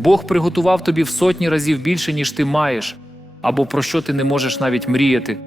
Бог приготував тобі в сотні разів більше, ніж ти маєш, або про що ти не можеш навіть мріяти.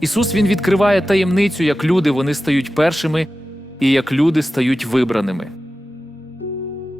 Ісус Він відкриває таємницю, як люди вони стають першими і як люди стають вибраними.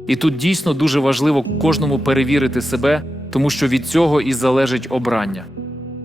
І тут дійсно дуже важливо кожному перевірити себе, тому що від цього і залежить обрання.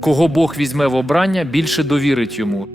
Кого Бог візьме в обрання, більше довірить йому.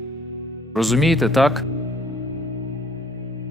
Розумієте, так?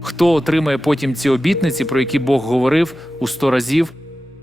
Хто отримає потім ці обітниці, про які Бог говорив у сто разів,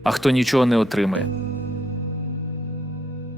а хто нічого не отримає.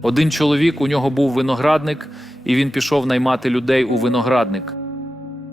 Один чоловік, у нього був виноградник, і він пішов наймати людей у виноградник.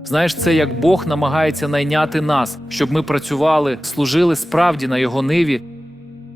Знаєш, це як Бог намагається найняти нас, щоб ми працювали, служили справді на його ниві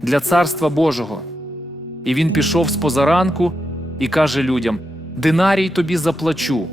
для Царства Божого. І він пішов з позаранку і каже людям: Динарій тобі заплачу.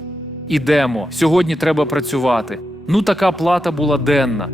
Ідемо, сьогодні треба працювати. Ну, така плата була денна.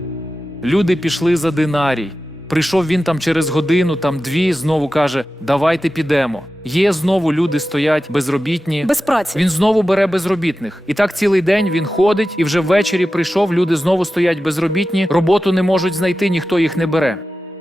Люди пішли за динарій. Прийшов він там через годину, там дві, знову каже: Давайте підемо. Є знову люди стоять безробітні. Без праці. Він знову бере безробітних. І так цілий день він ходить, і вже ввечері прийшов. Люди знову стоять безробітні, роботу не можуть знайти, ніхто їх не бере.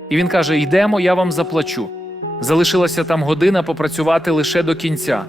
І він каже: Йдемо, я вам заплачу. Залишилася там година попрацювати лише до кінця.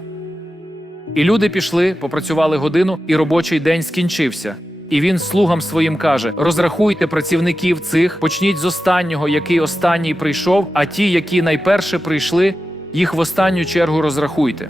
І люди пішли, попрацювали годину, і робочий день скінчився. І він слугам своїм каже: розрахуйте працівників цих, почніть з останнього, який останній прийшов, а ті, які найперше прийшли, їх в останню чергу розрахуйте.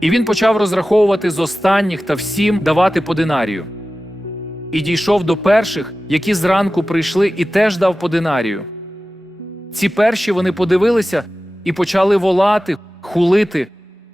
І він почав розраховувати з останніх та всім давати по динарію. І дійшов до перших, які зранку прийшли, і теж дав по динарію. Ці перші вони подивилися і почали волати, хулити,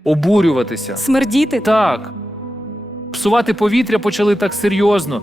обурюватися. Смердіти. Так. Псувати повітря почали так серйозно.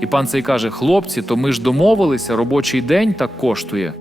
І пан цей каже: хлопці, то ми ж домовилися, робочий день так коштує.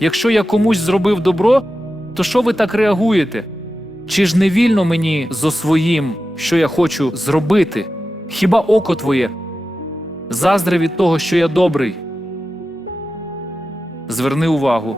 Якщо я комусь зробив добро, то що ви так реагуєте? Чи ж не вільно мені зо своїм, що я хочу зробити? Хіба око твоє заздре від того, що я добрий? Зверни увагу.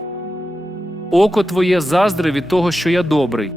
Око твоє заздре від того, що я добрий.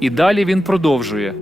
І далі він продовжує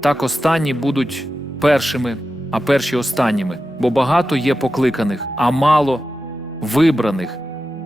так останні будуть першими, а перші останніми, бо багато є покликаних, а мало вибраних.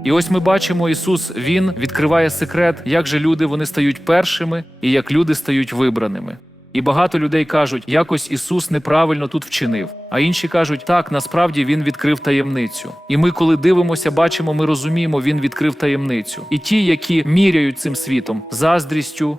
І ось ми бачимо, Ісус Він відкриває секрет, як же люди вони стають першими і як люди стають вибраними. І багато людей кажуть, якось Ісус неправильно тут вчинив. А інші кажуть, так, насправді Він відкрив таємницю. І ми, коли дивимося, бачимо, ми розуміємо, Він відкрив таємницю. І ті, які міряють цим світом заздрістю,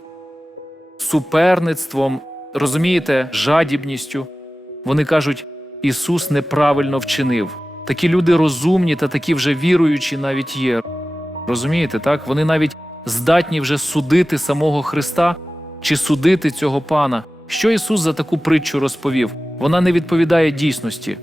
суперництвом, розумієте, жадібністю. Вони кажуть, Ісус неправильно вчинив. Такі люди розумні та такі вже віруючі навіть є. Розумієте, так? Вони навіть здатні вже судити самого Христа чи судити цього пана. Що Ісус за таку притчу розповів? Вона не відповідає дійсності.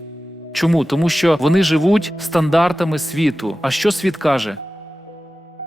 Чому? Тому що вони живуть стандартами світу. А що світ каже?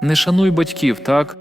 Не шануй батьків, так?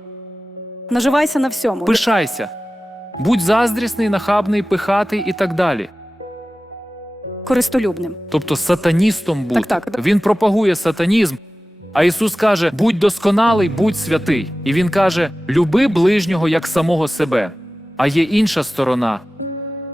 Наживайся на всьому. Пишайся. Будь заздрісний, нахабний, пихатий і так далі. Користолюбним. Тобто сатаністом бути. Так, так. Він пропагує сатанізм. А Ісус каже: будь досконалий, будь святий. І Він каже: люби ближнього як самого себе. А є інша сторона,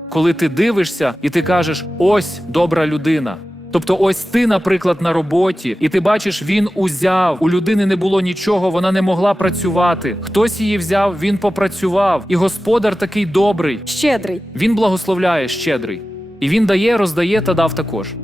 коли ти дивишся і ти кажеш: ось добра людина. Тобто, ось ти, наприклад, на роботі, і ти бачиш, він узяв. У людини не було нічого, вона не могла працювати. Хтось її взяв, він попрацював. І господар такий добрий. Щедрий. Він благословляє щедрий. І він дає, роздає та дав також.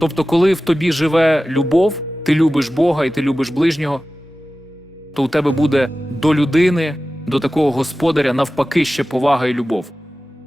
Тобто, коли в тобі живе любов, ти любиш Бога і ти любиш ближнього, то у тебе буде до людини, до такого господаря навпаки ще повага і любов.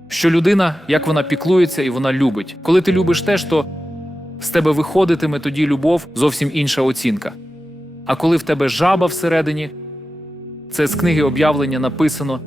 Що людина, як вона піклується і вона любить. Коли ти любиш теж, то з тебе виходитиме тоді любов зовсім інша оцінка. А коли в тебе жаба всередині, це з книги об'явлення написано,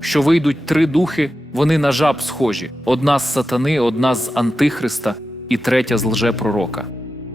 що вийдуть три духи, вони на жаб схожі: одна з сатани, одна з антихриста і третя з лжепророка.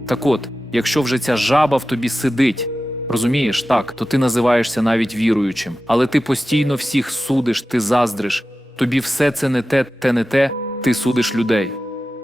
Так от, якщо вже ця жаба в тобі сидить, розумієш, так, то ти називаєшся навіть віруючим, але ти постійно всіх судиш, ти заздриш, тобі все це не те, те не те, ти судиш людей.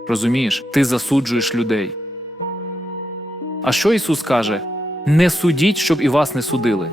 Розумієш, ти засуджуєш людей. А що Ісус каже? Не судіть, щоб і вас не судили.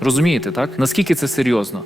Розумієте, так? Наскільки це серйозно?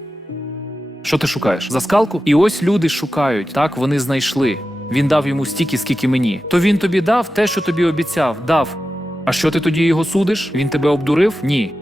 Що ти шукаєш? За скалку? І ось люди шукають, так вони знайшли. він дав йому стільки, скільки мені. То він тобі дав те, що тобі обіцяв, дав. А що ти тоді його судиш? Він тебе обдурив? Ні.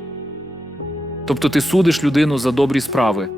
Тобто ти судиш людину за добрі справи.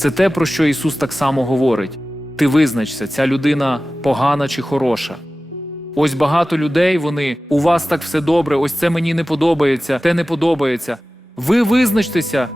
Це те, про що Ісус так само говорить. Ти визначся, ця людина погана чи хороша. Ось багато людей, вони у вас так все добре, ось це мені не подобається, те не подобається. Ви визначтеся.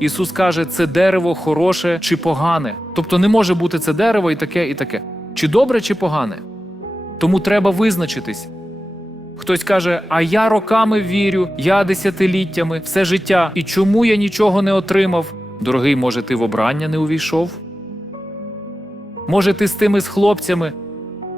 Ісус каже, це дерево хороше чи погане. Тобто не може бути це дерево і таке, і таке. Чи добре, чи погане. Тому треба визначитись. Хтось каже, а я роками вірю, я десятиліттями, все життя. І чому я нічого не отримав? Дорогий, може, ти в обрання не увійшов? Може, ти з тими з хлопцями?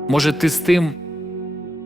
Може, ти з тим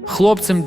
хлопцем,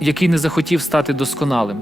який не захотів стати досконалим?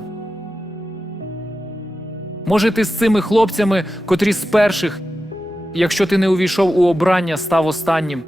Може, ти з цими хлопцями, котрі з перших, якщо ти не увійшов у обрання, став останнім?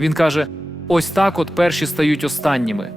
Він каже: ось так от перші стають останніми.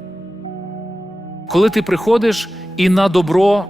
Коли ти приходиш і на добро,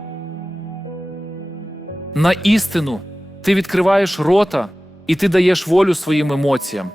на істину, ти відкриваєш рота і ти даєш волю своїм емоціям.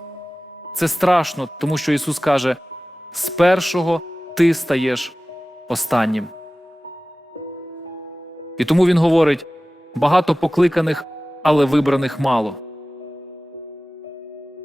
Це страшно, тому що Ісус каже: з першого ти стаєш останнім. І тому Він говорить: багато покликаних, але вибраних мало.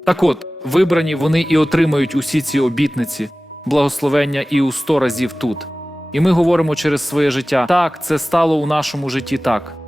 Так от, вибрані вони і отримають усі ці обітниці, благословення і у сто разів тут. І ми говоримо через своє життя: так, це стало у нашому житті так.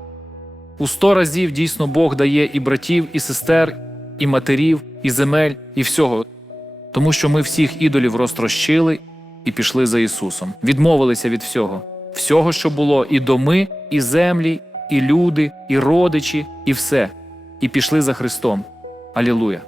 У сто разів дійсно Бог дає і братів, і сестер, і матерів, і земель, і всього. Тому що ми всіх ідолів розтрощили і пішли за Ісусом, відмовилися від всього, всього, що було, і доми, і землі, і люди, і родичі, і все, і пішли за Христом. Алілуя.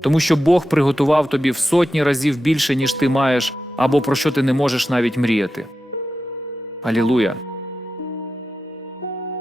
Тому що Бог приготував тобі в сотні разів більше, ніж ти маєш, або про що ти не можеш навіть мріяти. Алілуя.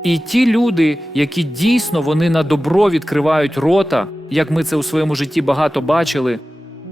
І ті люди, які дійсно вони на добро відкривають рота, як ми це у своєму житті багато бачили.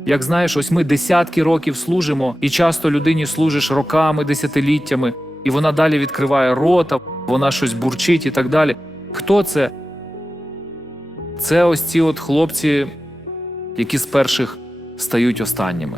Як знаєш, ось ми десятки років служимо, і часто людині служиш роками, десятиліттями, і вона далі відкриває рота, вона щось бурчить і так далі. Хто це? Це ось ці от хлопці, які з перших стають останніми.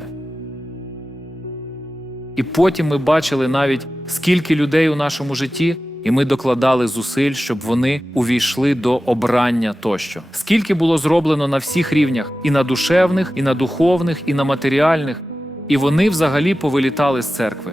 І потім ми бачили навіть, скільки людей у нашому житті, і ми докладали зусиль, щоб вони увійшли до обрання тощо. Скільки було зроблено на всіх рівнях, і на душевних, і на духовних, і на матеріальних, і вони взагалі повилітали з церкви.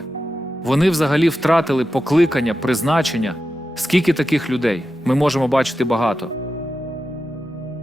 Вони взагалі втратили покликання, призначення. Скільки таких людей ми можемо бачити багато.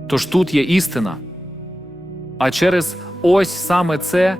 Тож тут є істина. А через ось саме це,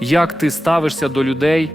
як ти ставишся до людей,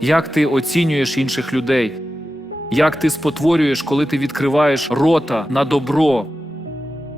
як ти оцінюєш інших людей, як ти спотворюєш, коли ти відкриваєш рота на добро,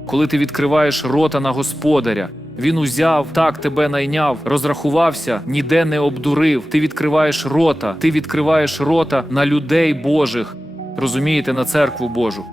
коли ти відкриваєш рота на господаря. Він узяв, так тебе найняв, розрахувався, ніде не обдурив. Ти відкриваєш рота, ти відкриваєш рота на людей Божих, розумієте, на церкву Божу.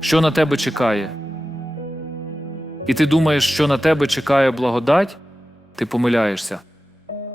Що на тебе чекає? І ти думаєш, що на тебе чекає благодать, ти помиляєшся.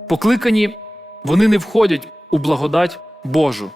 Покликані вони не входять у благодать Божу.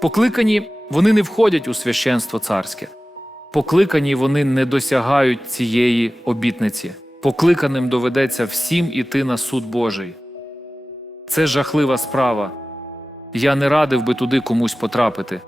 Покликані вони не входять у священство царське. Покликані вони не досягають цієї обітниці. Покликаним доведеться всім іти на суд Божий. Це жахлива справа. Я не радив би туди комусь потрапити.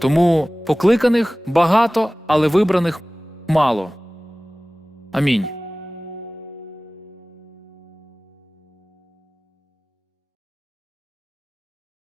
Тому покликаних багато, але вибраних мало. Амінь.